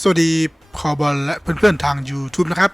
สวัสดีคอบอลและเพื่อนๆทาง YouTube นะครับ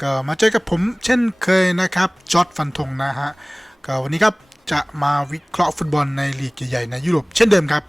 ก็มาเจอกับผมเช่นเคยนะครับจอร์ดฟันธงนะฮะ ก็วันนี้ครับจะมาวิเคราะห์ฟุตบอลในลีกใหญ่ๆในยุโรปเช่นเดิมครับ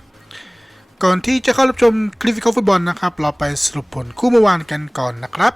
ก่อนที่จะเข้ารับชมคลิปวิเคราะห์ฟุตบอลนะครับ เราไปสรุปผลคู่เมื่อวานกันก่อนนะครับ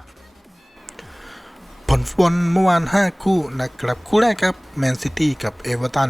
ผลฟุตบอลเมื่อวาน 5 คู่นะครับ คู่แรกครับแมนซิตี้กับเอเวอร์ตัน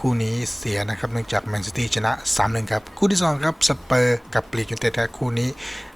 คู่นี้เสียนะครับเนื่องจากแมนซิตี้ชนะ3-1ครับ คู่ที่ 2 ครับสเปอร์กับปลีกยูนเต็ดครับคู่นี้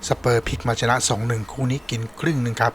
สเปอร์พลิกมาชนะ 2-1 คู่นี้กินครึ่งหนึ่งครับ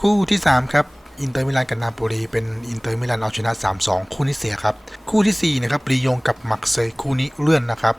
คู่ที่ 3 ครับอินเตอร์มิลานกับนาโปลีเป็นอินเตอร์มิลานเอาชนะ 3-2 คู่นี้เสียครับ คู่ทีสี่4นะครับรียงกับมักเซยคู่นี้เลื่อนนะครับ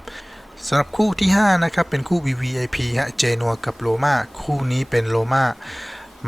สำหรับคู่ที่5นะครับเป็นคู่ VVIP ฮะเจนัวกับโรม่าคู่นี้เป็นโรม่า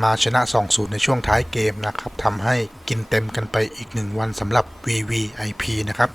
มาชนะ 2-0 ในช่วงท้ายเกมนะครับทำให้กินเต็มกันไปอีก 1 วันสำหรับ VVIP นะครับ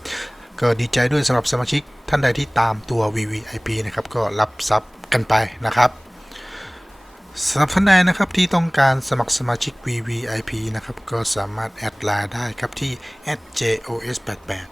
ก็ดีใจด้วยสำหรับสมาชิกท่านใดที่ตามตัว VVIP นะครับก็รับซับกันไปนะครับสำหรับท่านใดนะครับที่ต้องการสมัครสมาชิก VVIP นะครับก็สามารถแอดไลน์ได้ครับที่ @jos88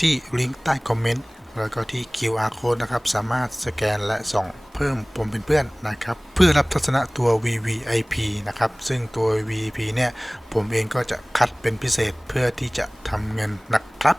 ที่ลิงก์ใต้คอมเมนต์ แล้วก็ที่ QR code นะครับ สามารถสแกนและส่องเพิ่มผมเป็นเพื่อนนะครับ เพื่อรับทัศนะตัว VVIP นะครับ ซึ่งตัว VVIP เนี่ย ผมเองก็จะคัดเป็นพิเศษเพื่อที่จะทำเงินนะครับ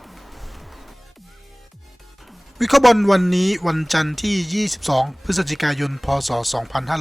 วิเคราะห์บอลวันนี้วันจันทร์ที่ 22 พฤศจิกายน พศ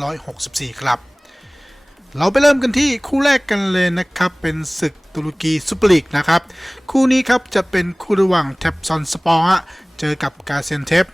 2564 ครับ เราไปเริ่มกันที่คู่แรกกันเลยนะครับ เป็นศึกตุรกีซุปเปอร์ลีกนะครับ คู่นี้ครับจะเป็นคู่ระหว่างแทปซอนสปอร์ เจอกับกาเซนเทป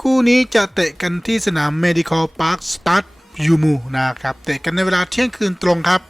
คู่นี้จะเตะกันที่สนาม Medical Park Stad ยูมูนะครับเตะกันในเวลาเที่ยงคืนตรงครับ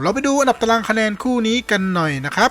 เราไปดูอันดับตารางคะแนนคู่นี้กันหน่อยนะครับ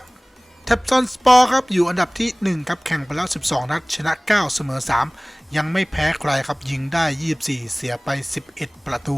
แทปซอนสปอร์ครับอยู่อันดับที่ 1 ครับ แข่งไปแล้ว 12 นัด ชนะ 9 เสมอ 3 ยังไม่แพ้ใครครับ ยิงได้ 24 เสียไป 11 ประตู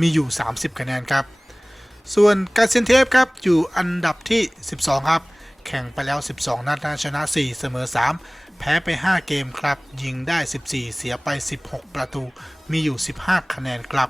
มีอยู่ 30 คะแนนครับ ส่วนกาเซนเทฟครับ อยู่อันดับที่ 12 ครับ แข่งไปแล้ว 12 นัดนะชนะ 4 เสมอ 3 แพ้ไป 5 เกมครับ ยิงได้ 14 เสียไป 16 ประตู มีอยู่ 15 คะแนนครับ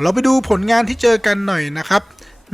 เราไปดูผลงานที่เจอกันหน่อยนะครับ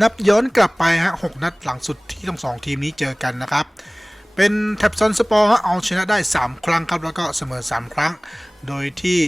นับย้อนกลับไปฮะ 6 นัดหลังสุดที่ทั้งสองทีมนี้เจอกันนะครับเป็นแท็บซอนสปอร์เอาชนะได้ 3 ครั้งครับ แล้วก็เสมอ 3 ครั้ง โดยที่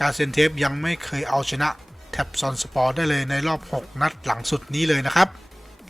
กาเซนเทฟยังไม่เคยเอาชนะแท็บซอนสปอร์ได้เลยในรอบ 6 นัดหลังสุดนี้เลยนะครับ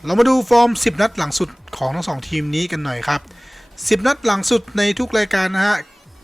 เรามาดูฟอร์ม 10 นัดหลังสุดของทั้งสองทีมนี้กันหน่อยครับ 10 นัดหลังสุดในทุกรายการนะฮะ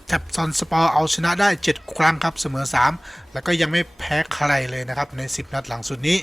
แท็บซอนสปอร์เอาชนะได้ 7 ครั้งครับเสมอ 3 แล้วก็ยังไม่แพ้ใครเลยนะครับใน 10 นัดหลังสุดนี้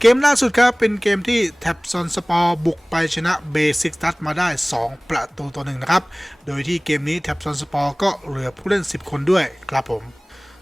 เกมล่าสุดครับเป็นเกมที่แท็บซอนสปอร์บุกไปชนะเบสิกตัดมาได้ 2 ประตูต่อหนึ่งนะครับ โดยที่เกมนี้แท็บซอนสปอร์ก็เหลือผู้เล่น 10 คนด้วยครับผม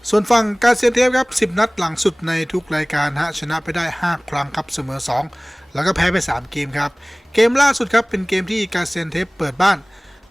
ส่วนฝั่งกาเซียนเทฟครับ 10 นัดหลังสุดในทุกรายการฮะชนะไปได้ 5 ครั้งครับเสมอ 2 แล้วก็แพ้ไป 3 เกมครับ เกมล่าสุดครับเป็นเกมที่กาเซนเทฟเปิดบ้าน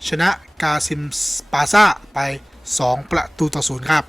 ชนะกาซิมปาซาไป 2 ประตูต่อศูนย์ครับ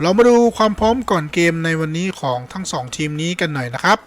เรามาดูความพร้อมก่อนเกมในวันนี้ของทั้ง 2 ทีมนี้กันหน่อยนะครับ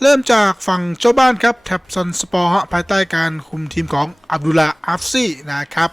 เริ่มจากฝั่งเจ้าบ้านครับแท็บซอนสปอร์ฮะภายใต้การคุมทีมของอับดุลลาอัฟซีนะครับ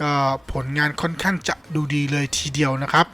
ก็ผลงานค่อนข้างจะดูดีเลยทีเดียวนะครับ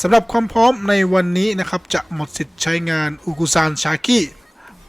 สำหรับความพร้อมในวันนี้นะครับจะหมดสิทธิ์ใช้งานอุกุซานชากิ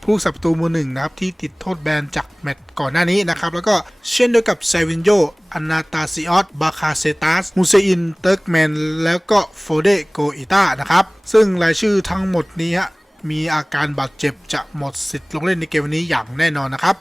ผู้สับประตูมือหนึ่งนะครับที่ติดโทษแบนจากแมตช์ก่อนหน้านี้นะครับ แล้วก็เช่นเดียวกับเซวินโยอนาตาซิออสบาคาเซตัสมูเซอินเติร์กแมนแล้วก็โฟเดโกอิต้านะครับ ซึ่งรายชื่อทั้งหมดนี้ฮะมีอาการบาดเจ็บจะหมดสิทธิ์ลงเล่นในเกมวันนี้อย่างแน่นอนนะครับ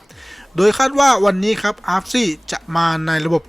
โดยคาดว่าวันนี้ครับอาร์ฟซี่จะมาในระบบ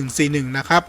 4-1-4-1 นะครับ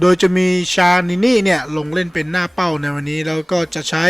โดยจะมีชานินี่เนี่ยลงเล่นเป็นหน้าเป้าในวันนี้ แล้วก็จะใช้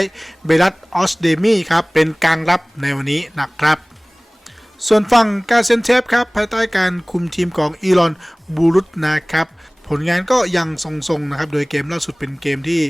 เบรัตออสเดมี่ครับเป็นกลางรับในวันนี้นะครับ ส่วนฝั่งกาเซนเทฟครับภายใต้การคุมทีมของอีลอนบูรุตนะครับผลงานก็ยังทรงๆนะครับ โดยเกมล่าสุดเป็นเกมที่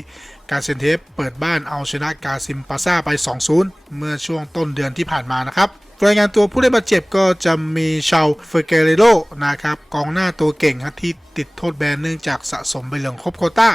กาเซนเทฟเปิดบ้านเอาชนะกาซิมปาซาไป 2-0 เมื่อช่วงต้นเดือนที่ผ่านมานะครับรายงานตัวผู้เล่นบาดเจ็บก็จะมีชาวเฟเกเรโรนะครับกองหน้าตัวเก่งครับที่ติดโทษแบนเนื่องจากสะสมใบเหลืองครบโคต้า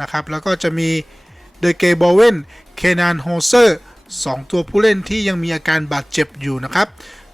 นะครับแล้วก็จะมีเดเกบอเวนเคนานโฮเซอร์สองตัวผู้เล่นที่ยังมีอาการบาดเจ็บอยู่นะครับ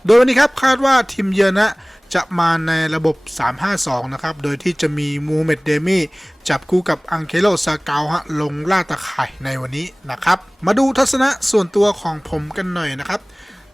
โดยวันนี้ครับคาดว่าทีมเยือนนะ จะมาในระบบ 3-5-2 นะครับ โดยที่จะมีมูเมดเดมี่จับคู่กับอังเคโลซาเกาฮะลงล่าตะข่ายในวันนี้นะครับ มาดูทัศนะส่วนตัวของผมกันหน่อยนะครับ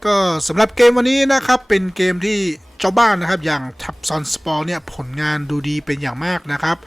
ก็สำหรับเกมวันนี้นะครับ เป็นเกมที่เจ้าบ้านนะครับ อย่างทับซอนสปอร์เนี่ยผลงานดูดีเป็นอย่างมากนะครับ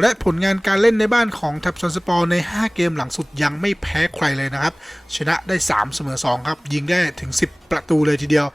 และผลงานการเล่นในบ้านของท็บซันสปอร์ใน 5 เกมหลังสุดยังไม่แพ้ใครเลยนะครับ ชนะได้ 3 เสมอ 2 ครับ ยิงได้ถึง 10 ประตูเลยทีเดียว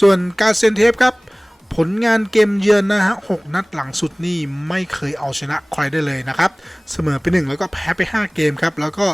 ส่วนการเซนเทปครับ ผลงานเกมเยือนนะฮะ6นัดหลังสุดนี่ไม่เคยเอาชนะใครได้เลยนะครับ เสมอไป 1 แล้วก็แพ้ไป 5 เกมครับ แล้วก็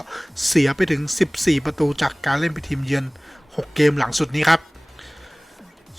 เสียไปถึง 14 ประตูจากการเล่นไปทีมเยือน 6 เกมหลังสุดนี้ครับ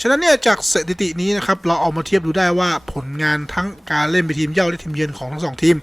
ฉะนั้นเนี่ยจากสถิตินี้นะครับเราเอามาเทียบดูได้ว่าผลงานทั้งการเล่นไปทีมเย่าและทีมเยือนของทั้งสองทีม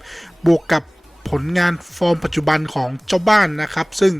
บวกกับผลงานฟอร์มปัจจุบันของเจ้าบ้านนะครับ ซึ่ง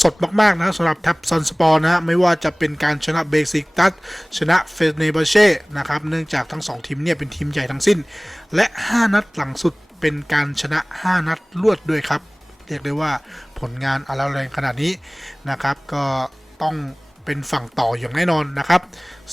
สดมาก ๆ นะสำหรับแท็บซันสปอร์นะฮะไม่ว่าจะเป็นการชนะเบสิกตัสชนะเฟสเนเบเช่นะครับเนื่องจากทั้งสองทีมเนี่ยเป็นทีมใหญ่ทั้งสิ้น และ 5 นัดหลังสุดเป็นการชนะ 5 นัดรวดด้วยครับ เรียกได้ว่าผลงานอาราแรงขนาดนี้นะครับ ก็ต้องเป็นฝั่งต่ออย่างแน่นอนนะครับ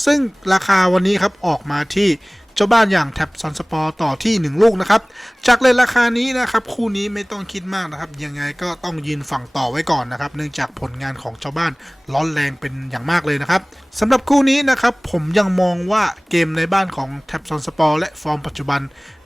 ซึ่งราคาวันนี้ครับออกมาที่ เจ้าบ้านอย่างแท็บซันสปอร์ต่อที่ 1 ลูกนะครับ จากเลนราคานี้นะครับ คู่นี้ไม่ต้องคิดมากนะครับ ยังไงก็ต้องยืนฝั่งต่อไว้ก่อนนะครับ เนื่องจากผลงานของเจ้าบ้านร้อนแรงเป็นอย่างมากเลยนะครับสำหรับคู่นี้นะครับผมยังมองว่าเกมในบ้านของแท็บซันสปอร์และฟอร์มปัจจุบัน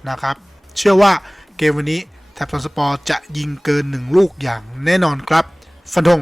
นะครับ เชื่อว่าเกมวันนี้แท็บซันสปอร์จะยิงเกิน 1 ลูกอย่างแน่นอนครับ ฟันธง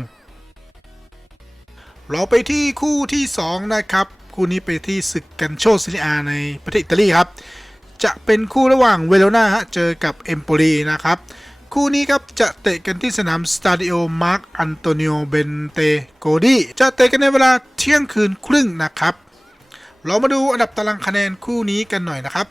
เราไปที่คู่ที่ 2 นะครับ คู่นี้ไปที่ศึกกันโชซิลิอาในประเทศอิตาลีครับ จะเป็นคู่ระหว่างเวโรนาฮะเจอกับเอมโปลีนะครับ คู่นี้ครับจะเตะกันที่สนามสตาดิโอมาร์กอันโตนิโอเบนเตโกดีจะเตะกันในเวลาเที่ยงคืนครึ่งนะครับ เรามาดูอันดับตารางคะแนนคู่นี้กันหน่อยนะครับ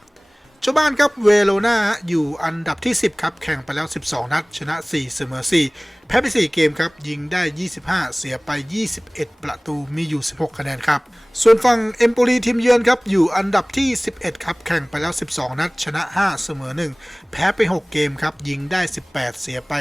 เจ้าบ้านครับเวโรนาอยู่อันดับที่ 10 ครับ แข่งไปแล้ว 12 นัด ชนะ 4 เสมอ 4 แพ้ไป 4 เกมครับ ยิงได้ 25 เสียไป 21 ประตูมีอยู่ 16 คะแนนครับ ส่วนฝั่งเอมโปลีทีมเยือนครับ อยู่อันดับที่ 11 ครับ แข่งไปแล้ว 12 นัด ชนะ 5 เสมอ 1 แพ้ไป 6 เกมครับ ยิงได้ 18 เสียไป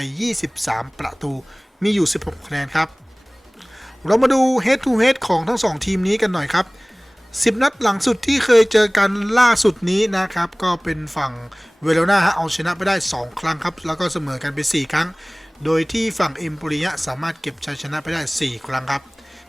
23 ประตูมีอยู่ 16 คะแนนครับ เรามาดู head to head ของทั้ง 2 ทีมนี้กันหน่อยครับ 10 นัดหลังสุดที่เคยเจอกันล่าสุดนี้นะครับ ก็เป็นฝั่งเวโรนาฮะเอาชนะไปได้ 2 ครั้งครับ แล้วก็เสมอกันไป 4 ครั้ง โดยที่ฝั่งเอมโปรีฮะสามารถเก็บชัยชนะไปได้ 4 ครั้งครับ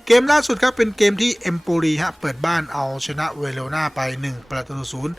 เกมล่าสุดครับเป็นเกมที่เอมโปรีฮะเปิดบ้านเอาชนะเวโรนาไป 1 ประตูศูนย์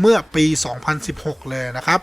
เมื่อปี 2016 เลยนะครับ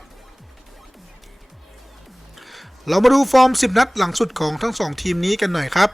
เรามาดูฟอร์ม 10 นัดหลังสุดของทั้ง 2 ทีมนี้กันหน่อยครับ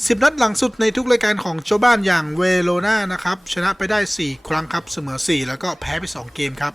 10 นัดหลังสุดในทุกรายการของเจ้าบ้านอย่างเวโรนานะครับ ชนะไปได้ 4 ครั้งครับ เสมอ 4 แล้วก็แพ้ไป 2 เกมครับ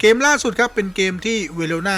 เกมล่าสุดครับ เป็นเกมที่เวโรนา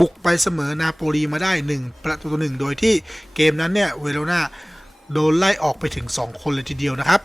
บุกไปเสมอนาโปลีมาได้ 1 ประตูต่อหนึ่งโดยที่เกมนั้นเนี่ยเวโรนาโดนไล่ออกไปถึง 2 คนเลยทีเดียวนะครับ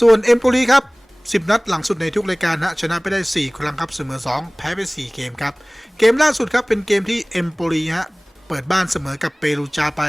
ส่วนเอมโปลีครับ10 นัดหลังสุดในทุกรายการฮะชนะไปได้ 4 ครั้งครับเสมอ 2 แพ้ไป 4 เกมครับ เกมล่าสุดครับเป็นเกมที่เอมโปลีฮะเปิดบ้านเสมอกับเปรูจาไป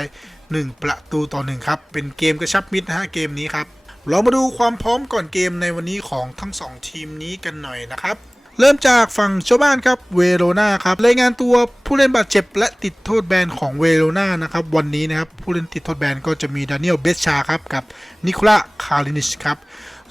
1 ประตูต่อ 1 ครับ เป็นเกมกระชับมิตรนะฮะเกมนี้ครับ เรามาดูความพร้อมก่อนเกมในวันนี้ของทั้ง 2 ทีมนี้กันหน่อยนะครับ เริ่มจากฝั่งเจ้าบ้านครับเวโรนาครับรายงานตัวผู้เล่นบาดเจ็บและติดโทษแบนของเวโรนานะครับวันนี้นะครับผู้เล่นติดโทษแบนก็จะมีดานิเอลเบชชาครับกับนิโคล่าคารินิชครับ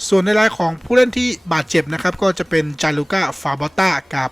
ส่วนในรายของผู้เล่นที่บาดเจ็บนะครับก็จะเป็นจาลูก้าฟาบอต้ากับ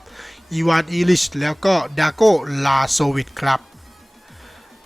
อีวานอีลิชแล้วก็ดาโกลาโซวิตครับ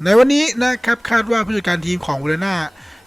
ในวันนี้นะครับคาดว่าผู้จัดการทีมของเวโรนา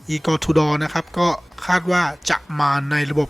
อีกอร์ทูดอร์นะครับก็คาดว่าจะมาในระบบ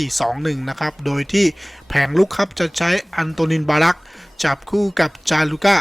3-4-2-1 นะครับ โดยที่แผงลุกครับจะใช้อันโตนินบารัก จับคู่กับจาลูก้า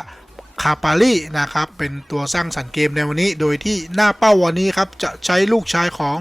คาปาลีนะครับ เป็นตัวสร้างสรรค์เกมในวันนี้ โดยที่หน้าเป้าวันนี้ครับ จะใช้ลูกชายของ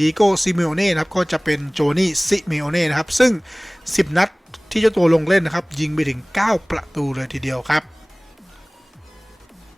ดีโกซิเมโอเน่นะครับ ก็จะเป็นโจนี่ซิเมโอเน่นะครับ ซึ่ง 10 นัดที่เจ้าตัวลงเล่นนะครับ ยิงไปถึง 9 ประตูเลยทีเดียวครับ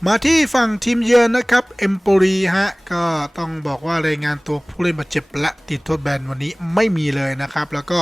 มาที่ฝั่งทีมเยือนนะครับเอมโปรีฮะก็ต้องบอกว่ารายงานตัวผู้เล่นบาดเจ็บและติดโทษแบนวันนี้ไม่มีเลยนะครับ แล้วก็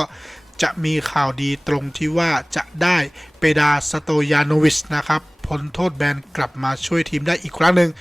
จะมีข่าวดีตรงที่ว่าจะได้เปดาสโตยานโนวิชนะครับพ้นโทษแบนกลับมาช่วยทีมได้อีกครั้งหนึ่ง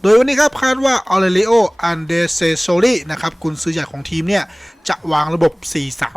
โดยวันนี้ครับคาดว่าออเรเลโออันเดเซโซลีนะครับกุนซือใหญ่ของทีมเนี่ย จะวางระบบ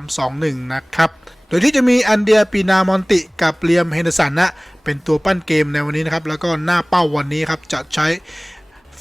4-3-2-1 นะครับ โดยที่จะมีอันเดียปีนามอนติกับเลียมเฮนเดอร์สันนะเป็นตัวปั้นเกมในวันนี้นะครับ แล้วก็หน้าเป้าวันนี้ครับจะใช้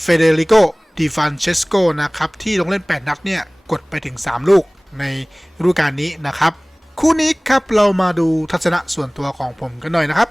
เฟเดริโกดิฟานเชสโกนะครับ ที่ลงเล่น 8 นัดเนี่ยกดไปถึง 3 ลูกในฤดูกาลนี้นะครับ คู่นี้ครับเรามาดูทัศนะส่วนตัวของผมกันหน่อยนะครับ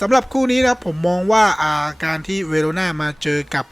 สำหรับคู่นี้นะครับผมมองว่าอาการที่เวโรนามาเจอกับ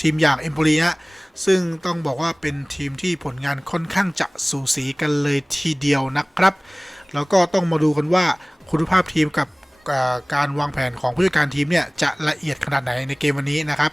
ทีมอย่างเอมโปลีฮะซึ่งต้องบอกว่าเป็นทีมที่ผลงานค่อนข้างจะสูสีกันเลยทีเดียวนะครับ แล้วก็ต้องมาดูกันว่าคุณภาพทีมกับการวางแผนของผู้จัดการทีมเนี่ยจะละเอียดขนาดไหนในเกมวันนี้นะครับ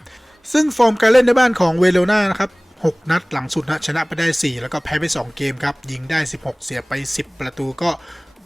ซึ่งฟอร์มการเล่นในบ้านของเวโรนานะครับ 6 นัดหลังสุดนะชนะไปได้ 4 แล้วก็แพ้ไป 2 เกมครับ ยิงได้ 16 เสียไป 10 ประตูก็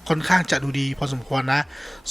ค่อนข้างจะดูดีพอสมควรนะ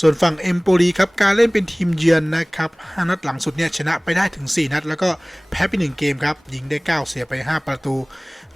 ส่วนฝั่งเอมโปลีครับการเล่นเป็นทีมเยือนนะครับ5นัดหลังสุดเนี่ยชนะไปได้ถึง 4 นัด แล้วก็แพ้ไป 1 เกมครับ ยิงได้ 9 เสียไป 5 ประตู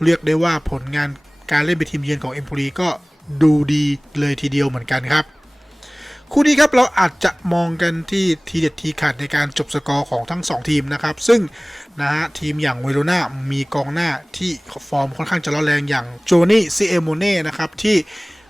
เรียกได้ว่าผลงานการเล่นเป็นทีมเยือนของเอมโปลีก็ ดูดีเลยทีเดียวเหมือนกันครับ คู่นี้ครับเราอาจจะมองกันที่ทีเด็ดทีขาดในการจบสกอร์ของทั้ง 2 ทีมนะครับ ซึ่งนะฮะทีมอย่างเวโรนามีกองหน้าที่ฟอร์มค่อนข้างจะร้อนแรงอย่างโจนี่ซีเอโมเน่นะครับที่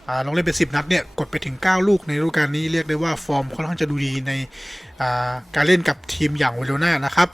อ่าลงเล่นเป็น 10 นัดเนี่ยกดไปถึง 9 ลูกในฤดูกาลนี้เรียกได้ว่าฟอร์มค่อนข้างจะดูดีในการเล่นกับทีมอย่างเวโรนานะครับ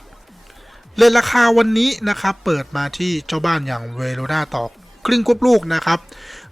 เลนราคาวันนี้นะครับเปิดมาที่เจ้าบ้านอย่างเวโรนาต่อครึ่งควบลูกนะครับ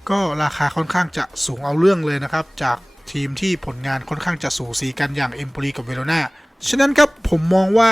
ก็ราคาค่อนข้างจะสูงเอาเรื่องเลยนะครับ จากทีมที่ผลงานค่อนข้างจะสูสีกันอย่างเอมโปลีกับเวโรนาฉะนั้นครับผมมองว่า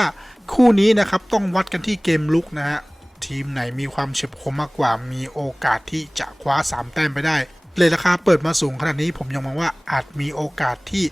คู่นี้นะครับต้องวัดกันที่เกมลุกนะฮะทีมไหนมีความเฉียบคมมากกว่า มีโอกาสที่จะคว้า 3 แต้มไปได้เลยราคาเปิดมาสูงขนาดนี้ผมยังมองว่าอาจมีโอกาสที่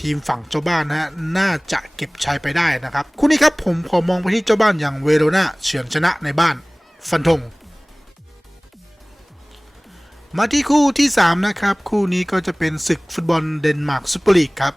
ทีมฝั่งเจ้าบ้านนะฮะน่าจะเก็บชัยไปได้นะครับ คู่นี้ครับผมขอมองไปที่เจ้าบ้านอย่างเวโรนาเฉือนชนะในบ้าน ฟันธง มาที่คู่ที่ 3 นะครับ คู่นี้ก็จะเป็นศึกฟุตบอลเดนมาร์กซูเปอร์ลีกครับ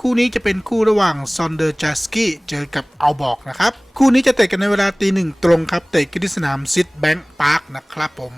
คู่นี้จะเป็นคู่ระหว่างซอนเดอร์จ s สกี้เจอกับอัลบอกนะครับ คู่นี้จะเตะกันในเวลาตีหนึ่งตรงครับ เตะกันที่สนามซิดแบงค์พาร์คนะครับผม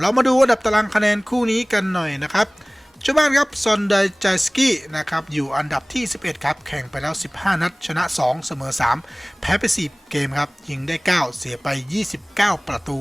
เรามาดูอันดับตารางคะแนนคู่นี้กันหน่อยนะครับเจ้าบ้านครับซอนเดอร์จ s สกี้นะครับอยู่อันดับที่ 11 ครับ แข่งไปแล้ว 15 นัด ชนะ 2 เสมอ 3 แพ้ไป 10 เกมครับ ยิงได้ 9 เสียไป 29 ประตู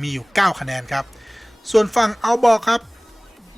มีอยู่ 9 คะแนนครับ ส่วนฝั่งเอาบอกครับ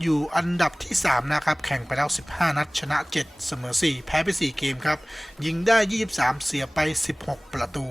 อยู่อันดับที่ 3 นะครับ แข่งไปแล้ว 15 นัด ชนะ 7 เสมอ 4 แพ้ไป 4 เกมครับ ยิงได้ 23 เสียไป 16 ประตู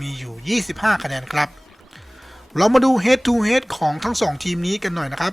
มีอยู่ 25 คะแนนครับ เรามาดู head to head ของทั้ง 2 ทีมนี้กันหน่อยนะครับ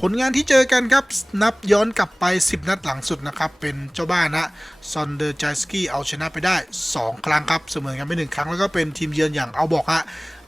ผลงานที่เจอกันครับ นับย้อนกลับไป 10 นัดหลังสุดนะครับ เป็นเจ้าบ้านนะซอนเดอร์จสกี้เอาชนะไปได้ 2 ครั้งครับ เสมอกันไป 1 ครั้งแล้วก็เป็นทีมเยือนอย่างเอาบอกฮะ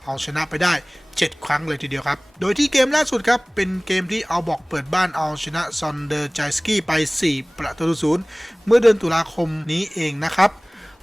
เอาชนะไปได้ 7 ครั้งเลยทีเดียวครับ โดยที่เกมล่าสุดครับ เป็นเกมที่เอาบอกเปิดบ้านเอาชนะซอนเดอร์จสกี้ไป 4 ประตูต่อศูนย์เมื่อเดือนตุลาคมนี้เองนะครับ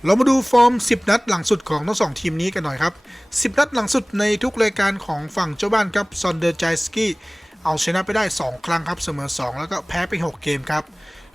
เรามาดูฟอร์ม 10 นัดหลังสุดของทั้งสองทีมนี้กันหน่อยครับ 10 นัดหลังสุดในทุกรายการของฝั่งเจ้าบ้านครับซอนเดอร์จสกี้เอาชนะไปได้ 2 ครั้งครับเสมอ 2 แล้วก็แพ้ไป 6 เกมครับ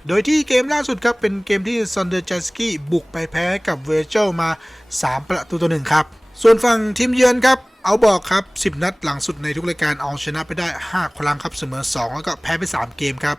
โดยที่เกมล่าสุดครับ เป็นเกมที่ซอนเดอร์จ s สกี้บุกไปแพ้กับเวเจลมา 3 ประตูต่อหนึ่งครับ ส่วนฝั่งทีมเยือนครับ เอาบอกครับ 10 นัดหลังสุดในทุกรายการเอาชนะไปได้ 5 ครั้งครับเสมอ 2 แล้วก็แพ้ไป 3 เกมครับ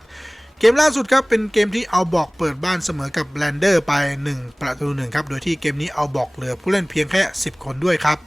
เกมล่าสุดครับเป็นเกมที่เอาบอกเปิดบ้านเสมอกับแบลนเดอร์ไป 1 ประตูหนึ่งครับ โดยที่เกมนี้เอาบอกเหลือผู้เล่นเพียงแค่ 10 คนด้วยครับ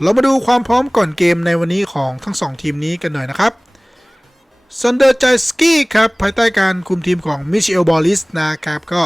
เรามาดูความพร้อมก่อนเกมในวันนี้ของทั้ง 2 ทีมนี้กันหน่อยนะครับซันเดอร์จสกี้ครับภายใต้การคุมทีมของมิเชลบอลิสนะครับก็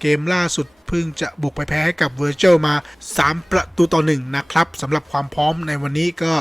เกมล่าสุด เพิ่งจะบุกไปแพ้ให้กับเวอร์เจลมา 3 ประตูต่อ 1 นะครับสำหรับความพร้อมในวันนี้ก็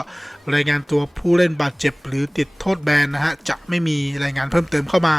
รายงานตัวผู้เล่นบาดเจ็บ หรือติดโทษแบนนะฮะ จะไม่มีรายงานเพิ่มเติมเข้ามา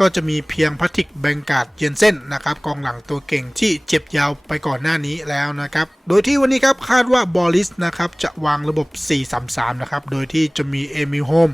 ก็จะมีเพียงพัทิกแบงกาดเยนเซ่นนะครับกองหลังตัวเก่งที่เจ็บยาวไปก่อนหน้านี้แล้วนะครับ โดยที่วันนี้ครับคาดว่าบอลิสนะครับจะวางระบบ 4-3-3 นะครับ โดยที่จะมีเอมิลโฮม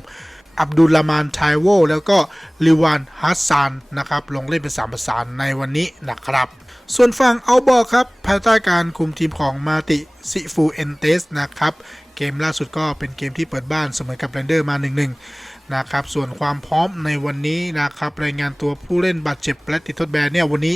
อับดุลลามานไทโวแล้วก็ลิวานฮัสซานนะครับ ลงเล่นเป็นสามประสานในวันนี้นะครับ ส่วนฝั่งเอาบอครับภายใต้การคุมทีมของมาติซิฟูเอนเตสนะครับ เกมล่าสุดก็เป็นเกมที่เปิดบ้านเสมอกับแรนเดอร์มา 1-1 นะครับ ส่วนความพร้อมในวันนี้นะครับ รายงานตัวผู้เล่นบาดเจ็บและติดทดแบนเนี่ยวันนี้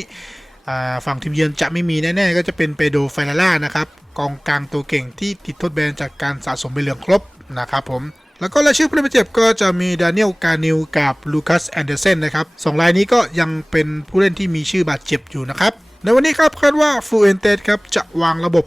ฝั่งทีมเยือนจะไม่มีแน่ ๆ ก็จะเป็นเปโดไฟลาล่านะครับ กองกลางตัวเก่งที่ติดทดแบนจากการสะสมใบเหลืองครบนะครับผมแล้วก็รายชื่อผู้เล่นบาดเจ็บก็จะมีดานิเอลกาเนิลกับลูคัสแอนเดอร์เซนนะครับสองรายนี้ก็ยังเป็นผู้เล่นที่มีชื่อบาดเจ็บอยู่นะครับ ในวันนี้ครับคาดว่าฟูเอนเตสครับจะวางระบบ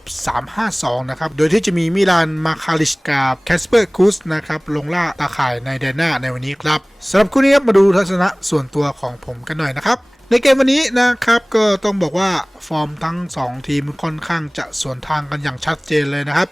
3-5-2 นะครับ โดยที่จะมีมิลานมาคาลิชกับแคสเปอร์คูสนะครับ ลงล่าตาข่ายในแดนหน้าในวันนี้ครับสำหรับคู่นี้ครับมาดูทัศนะส่วนตัวของผมกันหน่อยนะครับ ในเกมวันนี้นะครับก็ต้องบอกว่าฟอร์มทั้ง 2 ทีมค่อนข้างจะสวนทางกันอย่างชัดเจนเลยนะครับ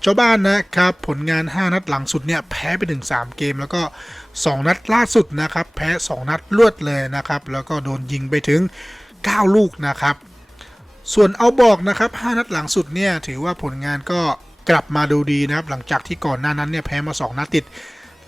เจ้าบ้านนะครับผลงาน 5 นัดหลังสุดเนี่ยแพ้ไปถึง3เกม แล้วก็ 2 นัดล่าสุดนะครับแพ้ 2 นัดรวดเลยนะครับแล้วก็โดนยิงไปถึง 9 ลูกนะครับ ส่วนเอาบอกนะครับ 5 นัดหลังสุดเนี่ยถือว่าผลงานก็กลับมาดูดีนะครับ หลังจากที่ก่อนหน้านั้นเนี่ยแพ้มา 2 นัดติด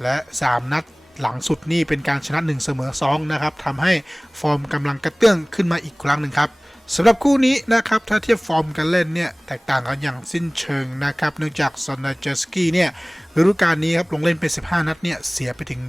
และ 3 นัดหลังสุดนี่เป็นการชนะ 1 เสมอ2นะครับทำให้ฟอร์มกำลังกระเตื้องขึ้นมาอีกครั้งหนึ่งครับ สำหรับคู่นี้นะครับถ้าเทียบฟอร์มการเล่นเนี่ยแตกต่างกันอย่างสิ้นเชิงนะครับเนื่องจากซอนนาเจสกี้เนี่ยฤดูกาลนี้ครับลงเล่นไป15 นัดเนี่ยเสียไปถึง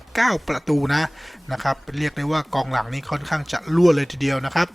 29 ประตูนะนะครับเรียกได้ว่ากองหลังนี้ค่อนข้างจะรั่วเลยทีเดียวนะครับ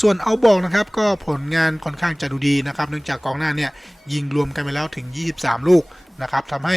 ส่วนเอาบอกนะครับก็ผลงานค่อนข้างจะดูดีนะครับเนื่องจากกองหน้าเนี่ยยิงรวมกันไปแล้วถึง 23 ลูกนะครับทำให้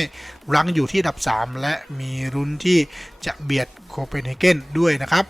รั้งอยู่ที่อันดับ 3 และมีรุ้นที่จะเบียดโคเปนเฮเกนด้วยนะครับ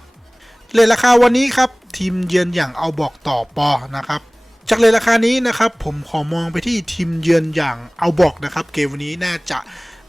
เลทราคาวันนี้ครับทีมเยือนอย่างเอาบอกต่อปอนะครับจากเลทราคานี้นะครับผมขอมองไปที่ทีมเยือนอย่างเอาบอกนะครับ เกมวันนี้น่าจะ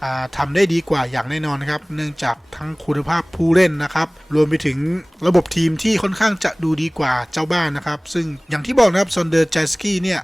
อ่าทำได้ดีกว่าอย่างแน่นอนนะครับ เนื่องจากทั้งคุณภาพผู้เล่นนะครับ รวมไปถึงระบบทีมที่ค่อนข้างจะดูดีกว่าเจ้าบ้านนะครับ ซึ่งอย่างที่บอกนะครับซอนเดอร์ใจสกี้เนี่ย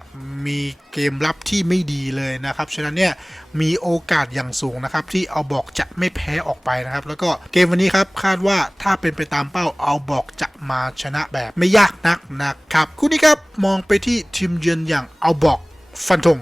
มีเกมรับที่ไม่ดีเลยนะครับ ฉะนั้นเนี่ยมีโอกาสอย่างสูงนะครับที่เอาบอกจะไม่แพ้ออกไปนะครับ แล้วก็เกมวันนี้ครับคาดว่าถ้าเป็นไปตามเป้าเอาบอกจะมาชนะแบบไม่ยากนักนะครับคู่นี้ครับมองไปที่ทีมเยือนอย่างเอาบอกฟันธง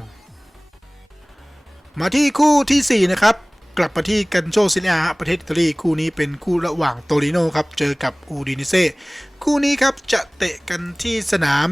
มาที่คู่ทีสี่ 4 นะครับ กลับมาที่กันโชซินอาประเทศอิตาลีคู่นี้เป็นคู่ระหว่างโตริโนครับ เจอกับอูดินิเซ่คู่นี้ครับจะเตะกันที่สนาม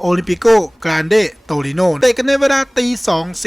โอลิมปิโกกรานเดโตริโนเตะกันในเวลาตี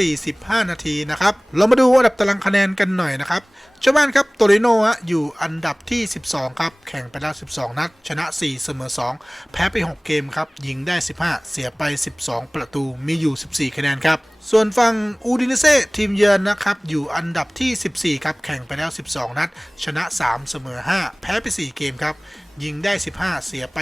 2 45 นาทีนะครับ เรามาดูอันดับตารางคะแนนกันหน่อยนะครับ เจ้าบ้านครับโตริโนะอยู่อันดับที่ 12 ครับ แข่งไปแล้ว 12 นัด ชนะ 4 เสมอ 2 แพ้ไป 6 เกมครับ ยิงได้ 15 เสียไป 12 ประตู มีอยู่ 14 คะแนนครับ ส่วนฝั่งอูดินเซ่ทีมเยือนนะครับ อยู่อันดับที่ 14 ครับ แข่งไปแล้ว 12 นัด ชนะ 3 เสมอ 5 แพ้ไป 4 เกมครับ ยิงได้ 15 เสียไป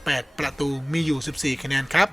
18 ประตู มีอยู่ 14 คะแนนครับ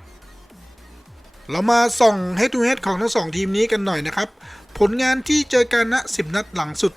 เรามาส่อง head to head ของทั้งสองทีมนี้กันหน่อยนะครับผลงานที่เจอกันนะ10 นัดหลังสุด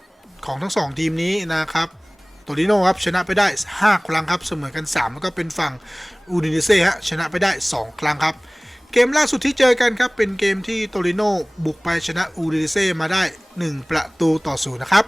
ของทั้งสองทีมนี้นะครับโตริโนครับชนะไปได้ 5 ครั้งครับเสมอกัน 3 แล้วก็เป็นฝั่งอูดินเซ่ฮะชนะไปได้ 2 ครั้งครับ เกมล่าสุดที่เจอกันครับ เป็นเกมที่โตริโนบุกไปชนะอูดินเซ่มาได้ 1 ประตูต่อศูนย์นะครับ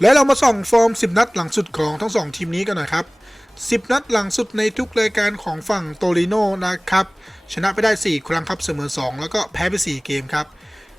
และเรามาส่องฟอร์ม 10 นัดหลังสุดของทั้งสองทีมนี้กันหน่อยครับ10 นัดหลังสุดในทุกรายการของฝั่งโตริโนนะครับ ชนะไปได้ 4 ครั้งครับเสมอ 2 แล้วก็แพ้ไป 4 เกมครับ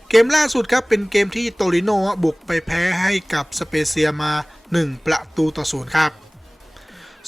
เกมล่าสุดครับเป็นเกมที่โตริโนบุกไปแพ้ให้กับสเปเซียมา 1 ประตูต่อศูนย์ครับ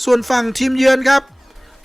ส่วนฝั่งทีมเยือนครับ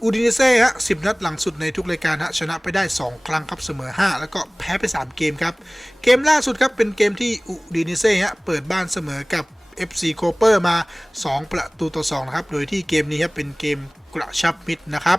อูดินเซ่ฮะ10นัดหลังสุดในทุกรายการฮะชนะไปได้ 2 ครั้งครับเสมอ 5 แล้วก็แพ้ไป 3 เกมครับ เกมล่าสุดครับเป็นเกมที่อูดินเซ่ฮะเปิดบ้านเสมอกับ FC c o p e r มา 2 ประตูต่อ2นะครับ โดยที่เกมนี้ครับเป็นเกมกระชับมิตรนะครับ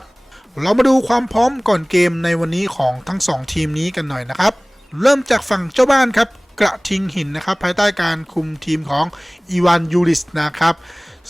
เรามาดูความพร้อมก่อนเกมในวันนี้ของทั้ง 2 ทีมนี้กันหน่อยนะครับ เริ่มจากฝั่งเจ้าบ้านครับกระทิงหินนะครับ ภายใต้การคุมทีมของอีวานยูริสนะครับ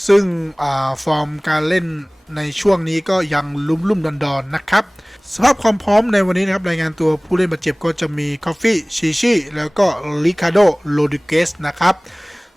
ซึ่งอฟอร์มการเล่นในช่วงนี้ก็ยังลุ่มลุ่มดอนดอนนะครับ สภาพความพร้อมในวันนี้นะครับ รายงานตัวผู้เล่นบาดเจ็บก็จะมีคอฟฟี่ชิชิแล้วก็ริคาโดโรดิเกสนะครับ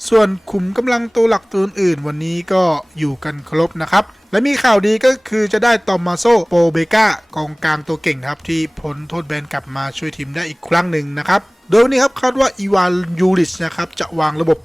ส่วนขุมกำลังตัวหลักตัวอื่นวันนี้ก็อยู่กันครบนะครับ และมีข่าวดีก็คือจะได้ตอมมาโซโปเบกากองกลางตัวเก่งครับ ที่พ้นโทษแบนกลับมาช่วยทีมได้อีกครั้งหนึ่งนะครับ โดยวันนี้ครับคาดว่าอีวานยูริชนะครับจะวางระบบ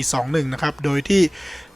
3-4-2-1 นะครับ โดยที่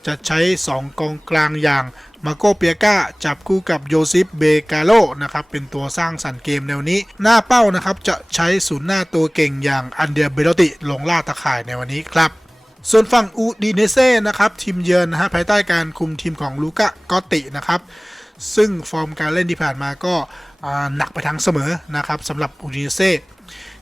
จะใช้ 2 กองกลางอย่างมาโกเปียกาจับคู่กับโยซิฟเบกาโลนะครับเป็นตัวสร้างสรรค์เกมแนวนี้ หน้าเป้านะครับจะใช้ศูนย์หน้าตัวเก่งอย่างอันเดียเบโลติลงล่าตะข่ายในวันนี้ครับ ส่วนฝั่งอูดิเนเซ่นะครับทีมเยือนนะฮะภายใต้การคุมทีมของลูกะกอตตินะครับซึ่งฟอร์มการเล่นที่ผ่านมาก็หนักไปทางเสมอนะครับสำหรับอูดิเนเซ่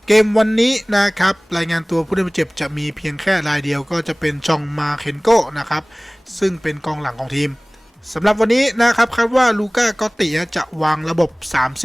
เกมวันนี้นะครับ รายงานตัวผู้เล่นบาดเจ็บจะมีเพียงแค่รายเดียวก็จะเป็นชองมาเคนโกนะครับ ซึ่งเป็นกองหลังของทีม สำหรับวันนี้นะครับคาดว่าลูก้ากอติจะวางระบบ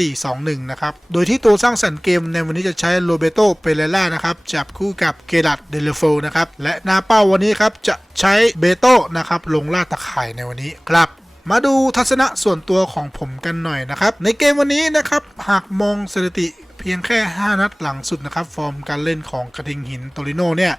3-4-2-1 นะครับ โดยที่ตัวสร้างสรรค์เกมในวันนี้จะใช้โรเบโตเปเรล่านะครับ จับคู่กับเกรัตเดลโฟนะครับ และหน้าเป้าวันนี้ครับ จะใช้เบโตนะครับ ลงล่าตะข่ายในวันนี้ครับมาดูทัศนะส่วนตัวของผมกันหน่อยนะครับ ในเกมวันนี้นะครับ หากมองสถิติเพียงแค่ 5 นัดหลังสุดนะครับ ฟอร์มการเล่นของกระทิงหินโตริโนเนี่ย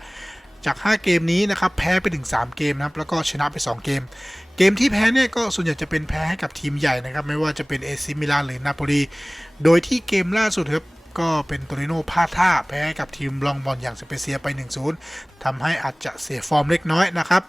จาก 5 เกมนี้นะครับ แพ้ไปถึง 3 เกมนะครับ แล้วก็ชนะไป 2 เกม เกมที่แพ้เนี่ยก็ส่วนใหญ่จะเป็นแพ้ให้กับทีมใหญ่นะครับ ไม่ว่าจะเป็นเอซิมิลานหรือนาโปลีโดยที่เกมล่าสุดครับก็เป็นโตริโนพลาดท่าแพ้กับทีมลองบอลอย่างสเปเซียไป 1-0ทำให้อาจจะเสียฟอร์มเล็กน้อยนะครับ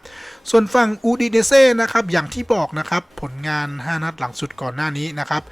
ส่วนฝั่งอูดิเนเซ่นะครับ อย่างที่บอกนะครับ ผลงาน 5 นัดหลังสุดก่อนหน้านี้นะครับ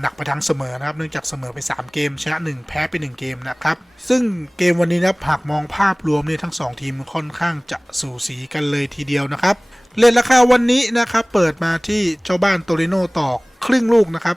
หนักไปทางเสมอนะครับ เนื่องจากเสมอไป 3 เกม ชนะ 1 แพ้ไป 1 เกมนะครับ ซึ่งเกมวันนี้นะครับหากมองภาพรวมเนี่ยทั้ง 2 ทีมค่อนข้างจะสูสีกันเลยทีเดียวนะครับเลนราคาวันนี้นะครับ เปิดมาที่เจ้าบ้านโตริโนต่อครึ่งลูกนะครับ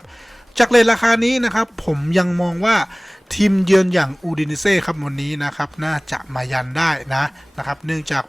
จากเลนราคานี้นะครับ ผมยังมองว่าทีมเยือนอย่างอูดินิเซ่ครับวันนี้นะครับ น่าจะมายันได้นะนะครับ เนื่องจาก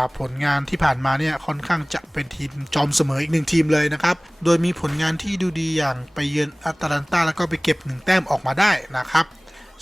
าผลงานที่ผ่านมาเนี่ยค่อนข้างจะเป็นทีมจอมเสมออีกหนึ่งทีมเลยนะครับ โดยมีผลงานที่ดูดีอย่างไปเยือนอัตแลนตาแล้วก็ไปเก็บหนึ่งแต้มออกมาได้นะครับ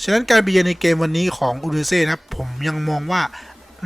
ฉะนั้นการไปเยือนในเกมวันนี้ของอูดินิเซ่นะครับผมยังมองว่า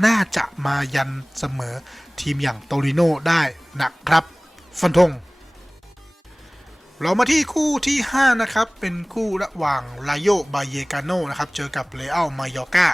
น่าจะมายันเสมอทีมอย่างโตริโนได้นะครับฟันธง เรามาที่คู่ที่ 5 นะครับ เป็นคู่ระหว่างลาโยบาเยกาโนนะครับ เจอกับเลอัลมายอกา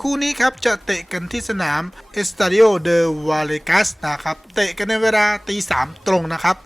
คู่นี้ครับจะเตะกันที่สนามเอสตาดิโอเดวาเลกัสนะครับ เตะกันในเวลาตีสามตรงนะครับ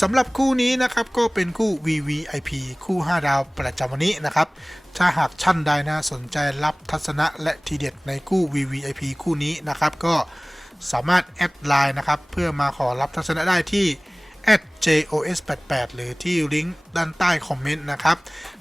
สำหรับคู่นี้นะครับก็เป็นคู่ VVIP คู่ 5 ดาวประจำวันนี้นะครับ ถ้าหากท่านใดนะสนใจรับทัศนะและทีเด็ดในคู่ VVIP คู่นี้นะครับ ก็สามารถแอดไลน์นะครับ เพื่อมาขอรับทัศนะได้ที่ @jos88 หรือที่ลิงก์ด้านใต้คอมเมนต์นะครับ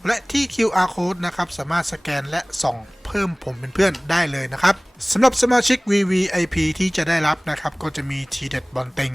และที่ QR code นะครับ สามารถสแกนและส่องเพิ่มผมเป็นเพื่อนได้เลยนะครับสำหรับสมาชิก VVIP ที่จะได้รับนะครับ ก็จะมีทีเด็ดบอลเต็ง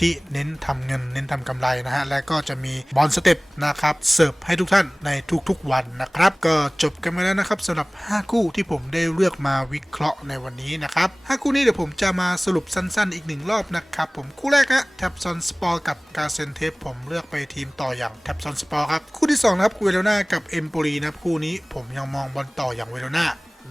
ที่เน้นทำเงินเน้นทำกำไรนะฮะ และก็จะมีบอลสเต็ปนะครับเสิร์ฟให้ทุกท่านในทุกๆวันนะครับ ก็จบกันไปแล้วนะครับสำหรับ 5 คู่ที่ผมได้เลือกมาวิเคราะห์ในวันนี้นะครับ5คู่นี้เดี๋ยวผมจะมาสรุปสั้นๆ อีกหนึ่งรอบนะครับผมคู่แรกฮะแท็บซอนสปอร์กับกาเซนเทปผมเลือกไปทีมต่ออย่างแท็บซอนสปอร์ครับคู่ที่2นะครับคูเวโรนากับเอมโปรีนะครับคู่นี้ผมยังมองบอลต่ออย่างเวโรนา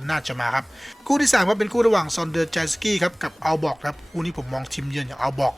น่าจะมาครับ คู่ที่3ครับเป็นคู่ระหว่างซอนเดอร์จสกี้ครับกับอัลบอกครับคู่นี้ผมมองทีมเยือนอย่างอัลบอก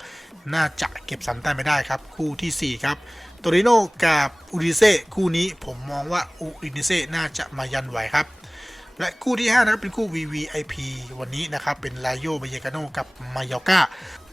น่าจะเก็บสามแต้มไม่ได้ครับ คู่ทีสี่4 ครับโตริโนกับอูดิเซ่คู่นี้ผมมองว่าอูดิเซ่น่าจะมายันไหวครับ และคู่ที่ 5 นะครับเป็นคู่ VVIP วันนี้นะครับเป็นลาโยบเยกาโนกับมายอกา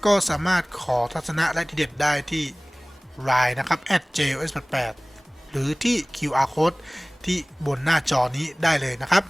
ก็สามารถขอทัศนะและทีเด็ดได้ที่รายนะครับ @jos88 หรือที่ QR code ที่บนหน้าจอนี้ได้เลยนะครับ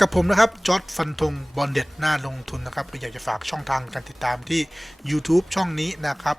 กับผมนะครับจอร์ดฟันธงบอลเด็ดหน้าลงทุนนะครับอยากจะฝากช่องทางการติดตามที่ YouTube ช่องนี้นะครับ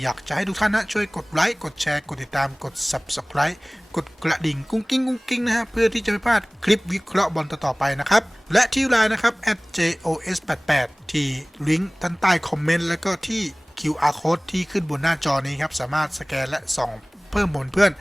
อยากจะให้ทุกท่านนะช่วยกดไลค์กดแชร์กดติดตามกด Subscribe กดกระดิ่งกุ้งกิ้งกุ้งกิ้งนะฮะเพื่อที่จะไม่พลาดคลิปวิเคราะห์บอลต่อๆไปนะครับ และที่ไลน์นะครับ @jos88 ที่ลิงก์ด้านใต้คอมเมนต์แล้วก็ที่ QR code ที่ขึ้นบนหน้าจอนี้ครับสามารถสแกนและส่องเพิ่มบนเพื่อน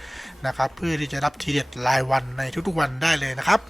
นะครับเพื่อที่จะรับทีเด็ดรายวันในทุกๆวันได้เลยนะครับ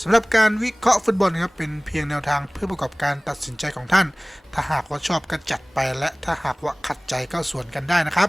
สำหรับการวิเคราะห์ฟุตบอลครับเป็นเพียงแนวทางเพื่อประกอบการตัดสินใจของท่าน ถ้าหากว่าชอบก็จัดไปและถ้าหากว่าขัดใจก็ส่วนกันได้นะครับ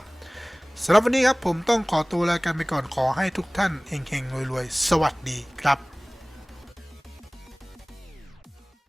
สำหรับวันนี้ครับผมต้องขอตัวลากันไปก่อนขอให้ทุกท่านเฮงๆรวยๆ สวัสดีครับ